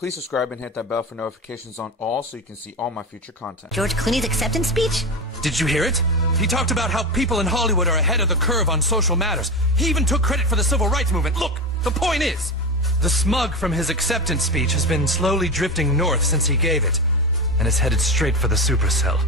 Please subscribe and hit that bell for notifications on all so you can see all my future content. George Clooney's acceptance speech? Did you hear it? He talked about how people in Hollywood are ahead of the curve on social matters. He even took credit for the civil rights movement. Look, the point is, the smug from his acceptance speech has been slowly drifting north since he gave it, and is headed straight for the supercell.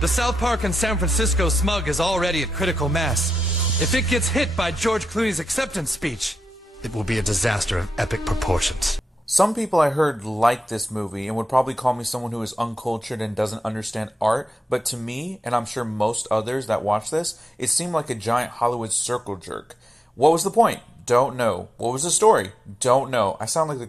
The South Park and San Francisco smug is already at critical mass. If it gets hit by George Clooney's acceptance speech, it will be a disaster of epic proportions. Some people I heard like this movie and would probably call me someone who is uncultured and doesn't understand art, but to me, and I'm sure most others that watch this, it seemed like a giant Hollywood circle jerk. What was the point? Don't know. What was the story? Don't know. I sound like a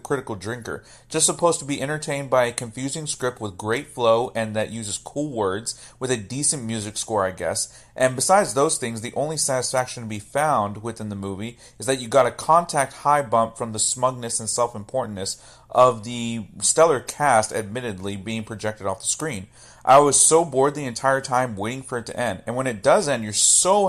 critical drinker. Just supposed to be entertained by a confusing script with great flow and that uses cool words with a decent music score, I guess. And besides those things, the only satisfaction to be found within the movie is that you got a contact high bump from the smugness and self importantness of the stellar cast, admittedly, being projected off the screen. I was so bored the entire time waiting for it to end. And when it does end, you're so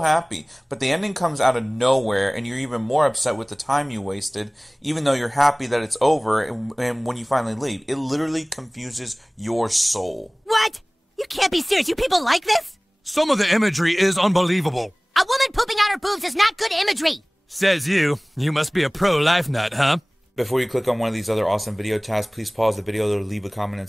happy. But the ending comes out of nowhere, and you're even more upset with the time you wasted, even though you're happy that it's over and, and when you finally leave. It literally confuses your soul. What? You can't be serious. You people like this? Some of the imagery is unbelievable. A woman pooping out her boobs is not good imagery. Says you. You must be a pro life nut, huh? Before you click on one of these other awesome video tabs, please pause the video to leave a comment and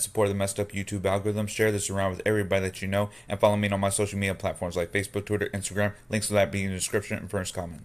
support the messed up YouTube algorithm. Share this around with everybody that you know, and follow me on my social media platforms like Facebook, Twitter, Instagram. Links to that being in the description and first comment.